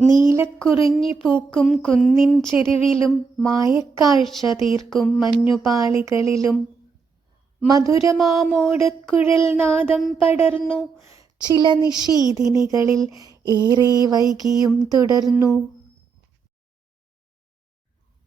നീലക്കുറിഞ്ഞി പൂക്കും കുന്നിൻ ചെരുവിലും മായക്കാഴ്ച തീർക്കും മഞ്ഞുപാളികളിലും. മധുരമാമോടക്കുഴൽ നാദം പടർന്നു ചില നിഷീദിനികളിൽ ഏറെ വൈകിയും തുടർന്നു.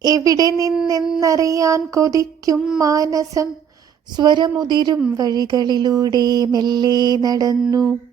എവിടെ നിന്നെന്നറിയാൻ കൊതിക്കും മാനസം സ്വരമുതിരും വഴികളിലൂടെ മെല്ലെ നടന്നു.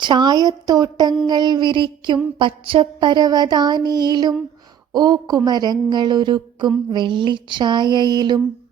ചായത്തോട്ടങ്ങൾ വിരിക്കും പച്ചപ്പരവതാനിയിലും ഓക്കുമരങ്ങളൊരുക്കും വെള്ളിച്ചായയിലും.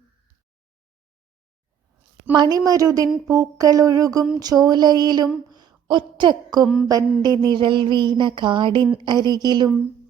മണിമരുതിൻ പൂക്കളൊഴുകും ചോലയിലും ഒറ്റക്കൊമ്പന്റെ നിഴൽ വീണ കാടിൻ അരികിലും.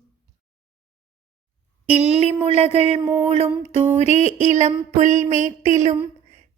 ഇല്ലിമുളകൾ മൂളും ദൂരെ ഇളം പുൽമേട്ടിലും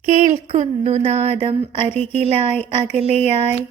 കേൾക്കുന്നു നാദം അരികിലായി അകലെയായി.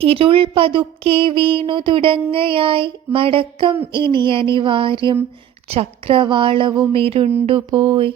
ഇരുൾ പതുക്കെ വീണു തുടങ്ങയായി. മടക്കം ഇനി അനിവാര്യം. ചക്രവാളവും ഇരുണ്ടുപോയി.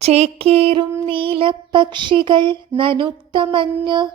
ചേക്കേറും നീലപ്പക്ഷികൾ നനുത്ത മഞ്ഞ്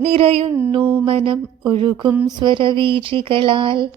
നിറയുന്നു മനം. ഒഴുകും സ്വരവീചികളാൽ.